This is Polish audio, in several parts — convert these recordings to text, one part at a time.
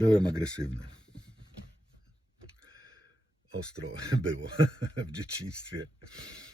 Byłem agresywny. Ostro było w dzieciństwie.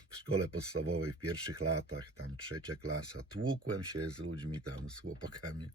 W szkole podstawowej w pierwszych latach, tam trzecia klasa, tłukłem się z ludźmi tam, z chłopakami.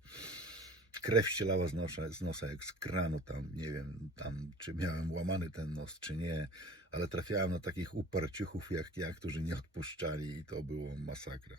Krew ścielała z nosa, z nosa jak z kranu tam, nie wiem, tam czy miałem łamany ten nos, czy nie, ale trafiałem na takich uparciuchów jak ja, którzy nie odpuszczali i to było masakra.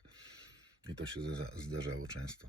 I to się zdarza- zdarzało często.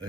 E,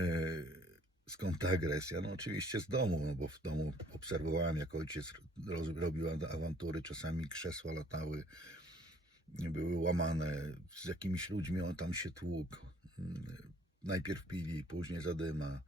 Skąd ta agresja? No oczywiście z domu, no bo w domu obserwowałem, jak ojciec robił awantury, czasami krzesła latały, były łamane, z jakimiś ludźmi on tam się tłukł. Najpierw pili, później zadyma.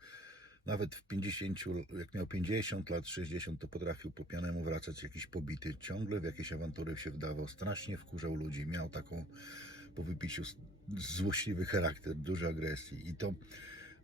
Nawet w 50, jak miał 50 lat, 60, to potrafił po pianemu wracać jakiś pobity. Ciągle w jakieś awantury się wdawał. Strasznie wkurzał ludzi. Miał taką po wypiciu złośliwy charakter, dużo agresji. I to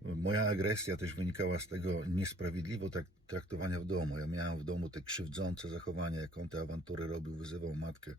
moja agresja też wynikała z tego niesprawiedliwego tak, traktowania w domu. Ja miałem w domu te krzywdzące zachowania, jak on te awantury robił, wyzywał matkę.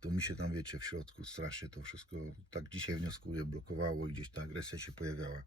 To mi się tam, wiecie, w środku strasznie to wszystko, tak dzisiaj wnioskuję, blokowało i gdzieś ta agresja się pojawiała.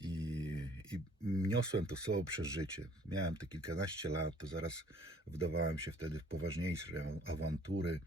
I, I niosłem to sobą przez życie. Miałem te kilkanaście lat, to zaraz wdawałem się wtedy w poważniejsze awantury,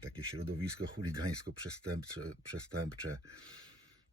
takie środowisko chuligańsko-przestępcze, przestępcze,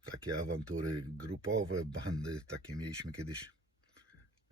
takie awantury grupowe, bandy, takie mieliśmy kiedyś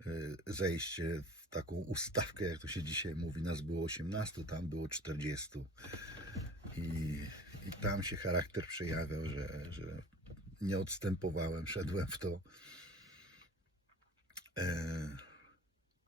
y, zejście w taką ustawkę, jak to się dzisiaj mówi, nas było 18, tam było 40. I, i tam się charakter przejawiał, że, że nie odstępowałem, szedłem w to. E,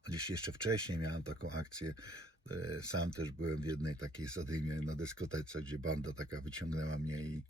Gdzieś jeszcze wcześniej miałem taką akcję. e, Sam też byłem w jednej takiej zadymie na dyskotece, gdzie banda taka wyciągnęła mnie i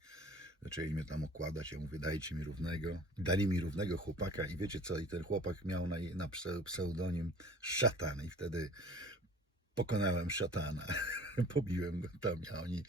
zaczęli mnie tam okładać. Ja mówię, dajcie mi równego. Dali mi równego chłopaka i wiecie co? I ten chłopak miał na, na pse- pseudonim Szatan i wtedy pokonałem szatana. Pobiłem go tam, a oni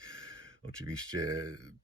oczywiście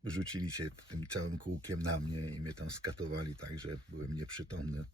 rzucili się tym całym kółkiem na mnie i mnie tam skatowali tak, że byłem nieprzytomny.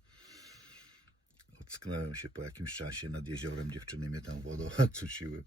Ocknąłem się po jakimś czasie nad jeziorem, dziewczyny mnie tam wodą cuciły.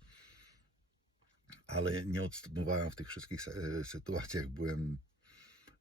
Ale nie odstępowałem w tych wszystkich e, sytuacjach. Byłem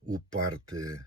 uparty.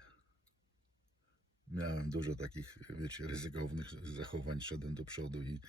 Miałem dużo takich, wiecie, ryzykownych zachowań. Szedłem do przodu i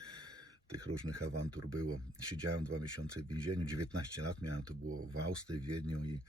tych różnych awantur było. Siedziałem dwa miesiące w więzieniu. 19 lat miałem, to było w Austrii, w Wiedniu i,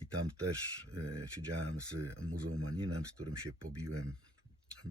i tam też e, siedziałem z muzułmaninem, z którym się pobiłem.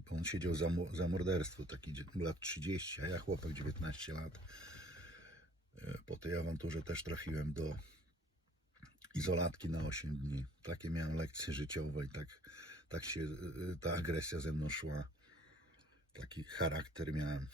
On siedział za, za morderstwo, taki lat 30, a ja chłopak 19 lat. E, Po tej awanturze też trafiłem do izolatki na 8 dni. Takie miałem lekcje życiowe i tak, tak się e, ta agresja ze mną szła. Taki charakter miałem.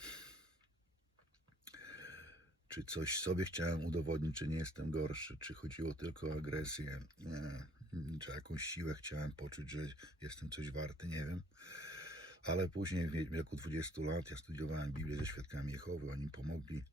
Czy coś sobie chciałem udowodnić, czy nie jestem gorszy, czy chodziło tylko o agresję, e, czy jakąś siłę chciałem poczuć, że jestem coś warty, nie wiem. Ale później w wie- wieku 20 lat ja studiowałem Biblię ze świadkami Jehowy, oni pomogli.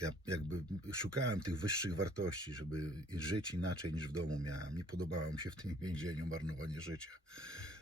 Ja jakby szukałem tych wyższych wartości, żeby żyć inaczej niż w domu miałem. Nie podobało mi się w tym więzieniu marnowanie życia.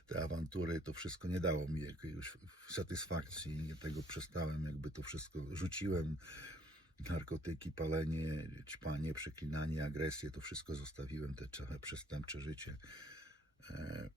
Te awantury, to wszystko nie dało mi jakiejś satysfakcji. Ja tego przestałem, jakby to wszystko rzuciłem. Narkotyki, palenie, ćpanie, przeklinanie, agresję, to wszystko zostawiłem, te trochę przestępcze życie. E,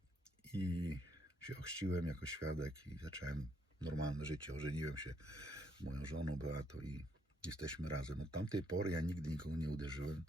I się ochrzciłem jako świadek i zacząłem normalne życie. Ożeniłem się z moją żoną Beatą i jesteśmy razem. Od tamtej pory ja nigdy nikomu nie uderzyłem.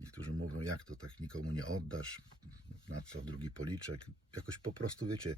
Niektórzy mówią, jak to tak nikomu nie oddasz, na co drugi policzek. Jakoś po prostu, wiecie,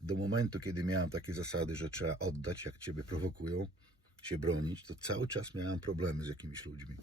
do momentu, kiedy miałem takie zasady, że trzeba oddać, jak ciebie prowokują, się bronić, to cały czas miałem problemy z jakimiś ludźmi.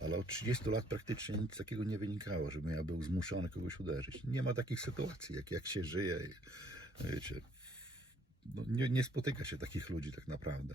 Ale od 30 lat praktycznie nic takiego nie wynikało, żebym ja był zmuszony kogoś uderzyć. Nie ma takich sytuacji, jak, jak się żyje. Wiecie, no nie, nie spotyka się takich ludzi tak naprawdę.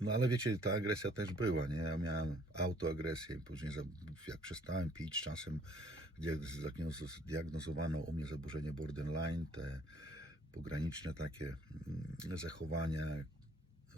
No ale wiecie, ta agresja też była, nie? Ja miałem autoagresję, później jak przestałem pić, czasem zdiagnozowano u mnie zaburzenie borderline, te pograniczne takie mm, zachowania y,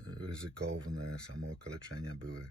ryzykowne, samookaleczenia były.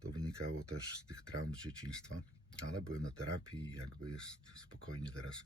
To wynikało też z tych traum z dzieciństwa, ale byłem na terapii jakby jest spokojnie teraz.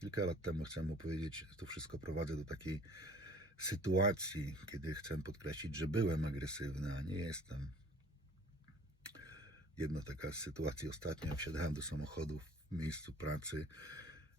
Kilka lat temu chcę opowiedzieć, to wszystko prowadzę do takiej sytuacji, kiedy chcę podkreślić, że byłem agresywny, a nie jestem. Jedna taka sytuacja ostatnio, wsiadałem do samochodu w miejscu pracy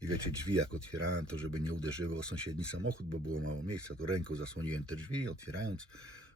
I wiecie, drzwi jak otwierałem, to żeby nie uderzyły o sąsiedni samochód, bo było mało miejsca, to ręką zasłoniłem te drzwi, otwierając,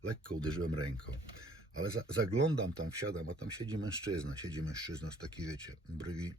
lekko uderzyłem ręką. Ale za, zaglądam tam, wsiadam, a tam siedzi mężczyzna, siedzi mężczyzna z taki, wiecie, brwi,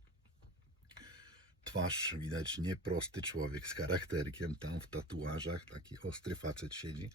twarz, widać nieprosty człowiek z charakterkiem, tam w tatuażach, taki ostry facet siedzi.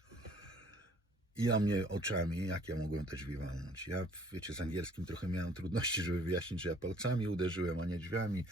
I na mnie oczami, jak ja mogłem te drzwi walnąć. Ja, wiecie, z angielskim trochę miałem trudności, żeby wyjaśnić, że ja palcami uderzyłem, a nie drzwiami.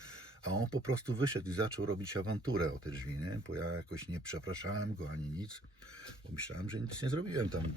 A on po prostu wyszedł i zaczął robić awanturę o te drzwi, nie? Bo ja jakoś nie przepraszałem go ani nic. Bo myślałem, że nic nie zrobiłem tam.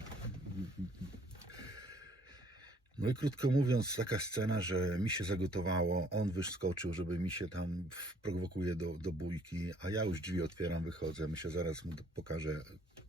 No i krótko mówiąc, taka scena, że mi się zagotowało, on wyskoczył, żeby mi się tam prowokuje do, do bójki, a ja już drzwi otwieram, wychodzę. Myślę, zaraz mu pokażę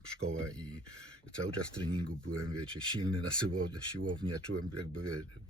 szkołę i cały czas treningu byłem, wiecie, silny na siłowni, ja czułem jakby wiecie,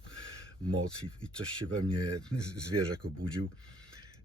moc i, i coś się we mnie, zwierzak obudził.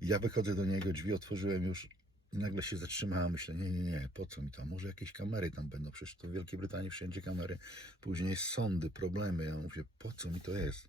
Ja wychodzę do niego, drzwi otworzyłem już i nagle się zatrzymałem, myślę, nie, nie, nie, po co mi to, może jakieś kamery tam będą, przecież to w Wielkiej Brytanii wszędzie kamery, później sądy, problemy, ja mówię, po co mi to jest?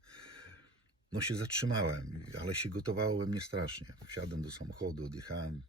No się zatrzymałem, ale się gotowało we mnie strasznie. Wsiadłem do samochodu, odjechałem,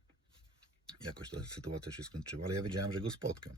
jakoś ta sytuacja się skończyła, ale ja wiedziałem, że go spotkam.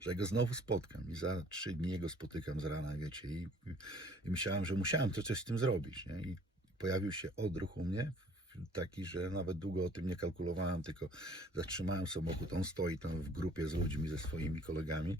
Że go znowu spotkam i za trzy dni go spotykam z rana, wiecie, i, i myślałem, że musiałem to coś z tym zrobić, nie? I pojawił się odruch u mnie, taki, że nawet długo o tym nie kalkulowałem, tylko zatrzymałem samochód, on stoi tam w grupie z ludźmi, ze swoimi kolegami.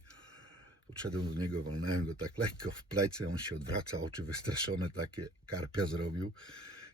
Podszedłem do niego, walnąłem go tak lekko w plecy, on się odwraca, oczy wystraszone, takie karpia zrobił,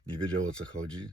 nie wiedział o co chodzi.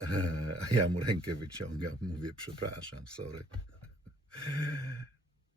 A ja mu rękę wyciągam, mówię, przepraszam, sorry.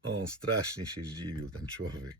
On strasznie się zdziwił, ten człowiek.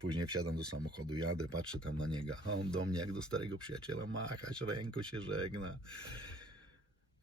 Później wsiadam do samochodu, jadę, patrzę tam na niego, a on do mnie jak do starego przyjaciela machać, ręką się żegna.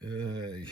Ej,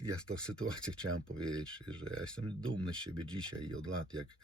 Ja z tą sytuacją chciałem powiedzieć, że ja jestem dumny z siebie dzisiaj i od lat, jak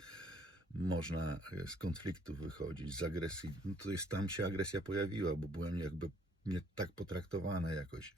można z konfliktów wychodzić, z agresji. No to jest tam się agresja pojawiła, bo byłem jakby nie tak potraktowany jakoś.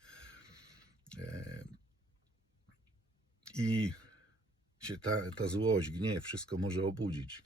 E, I się ta, ta złość, gniew, wszystko może obudzić.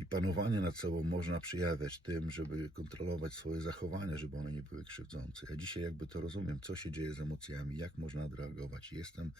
I panowanie nad sobą można przejawiać tym, żeby kontrolować swoje zachowania, żeby one nie były krzywdzące. Ja dzisiaj jakby to rozumiem, co się dzieje z emocjami, jak można odreagować. Jestem,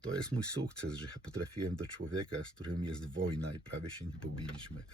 to jest mój sukces, że ja potrafiłem do człowieka, z którym jest wojna i prawie się nie pobiliśmy,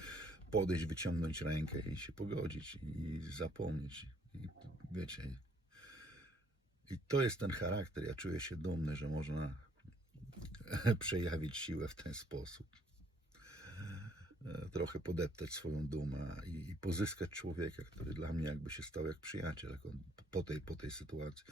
podejść, wyciągnąć rękę i się pogodzić i zapomnieć. I wiecie, i to jest ten charakter. Ja czuję się dumny, że można przejawić siłę w ten sposób. E, Trochę podeptać swoją dumę i, i pozyskać człowieka, który dla mnie jakby się stał jak przyjaciel jak on, po, tej, po tej sytuacji,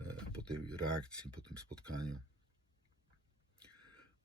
e, po tej reakcji, po tym spotkaniu.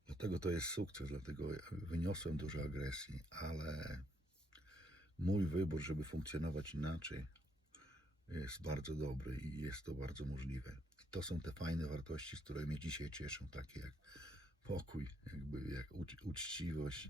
Dlatego to jest sukces, dlatego wyniosłem dużo agresji, ale mój wybór, żeby funkcjonować inaczej, jest bardzo dobry i jest to bardzo możliwe. To są te fajne wartości, z które mnie dzisiaj cieszą, takie jak pokój, jakby jak ucz, uczciwość.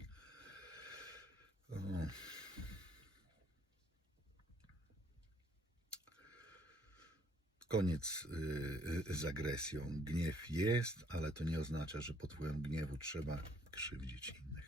Koniec y, y, z agresją. Gniew jest, ale to nie oznacza, że pod wpływem gniewu trzeba krzywdzić innych.